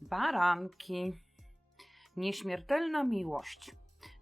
Baranki. Nieśmiertelna miłość.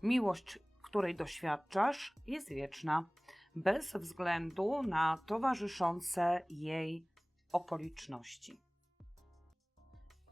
Miłość, której doświadczasz, jest wieczna, bez względu na towarzyszące jej okoliczności.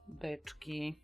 Byczki.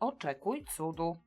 Oczekuj cudu.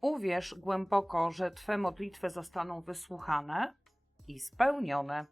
Uwierz głęboko, że Twe modlitwy zostaną wysłuchane i spełnione.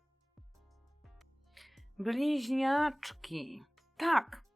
Bliźniaczki. Tak,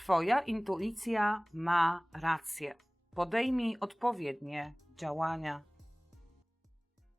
Twoja intuicja ma rację. Podejmij odpowiednie działania.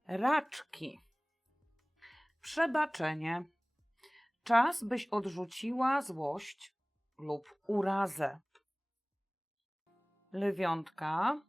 Raczki. Przebaczenie. Czas, byś odrzuciła złość lub urazę. Lwiątka.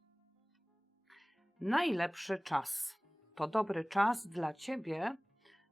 Najlepszy czas. To dobry czas dla ciebie,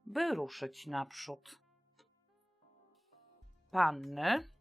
by ruszyć naprzód. Panny.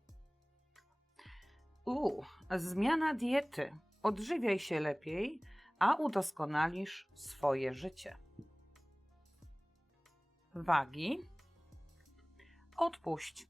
U, zmiana diety. Odżywiaj się lepiej, a udoskonalisz swoje życie. Wagi. Odpuść.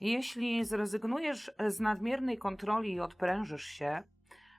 Jeśli zrezygnujesz z nadmiernej kontroli i odprężysz się,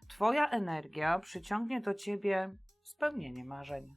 Twoja energia przyciągnie do Ciebie spełnienie marzeń.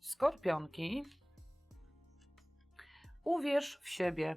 Skorpionki. Uwierz w siebie.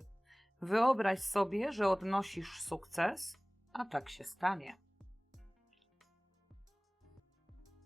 Wyobraź sobie, że odnosisz sukces, a tak się stanie.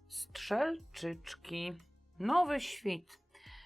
Strzelczyczki. Nowy świt.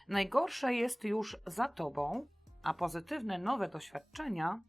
Najgorsze jest już za tobą, a pozytywne nowe doświadczenia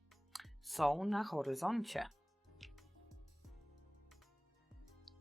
są na horyzoncie.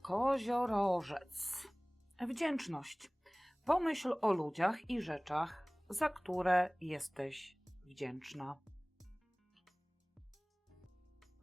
Koziorożec. Wdzięczność. Pomyśl o ludziach i rzeczach, za które jesteś wdzięczna.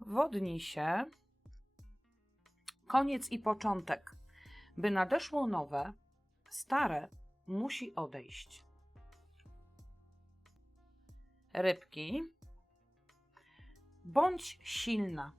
Wodnisie. Koniec i początek. By nadeszło nowe, stare musi odejść. Rybki. Bądź silna.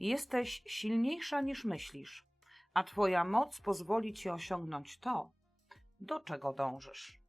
Jesteś silniejsza niż myślisz, a Twoja moc pozwoli Ci osiągnąć to, do czego dążysz.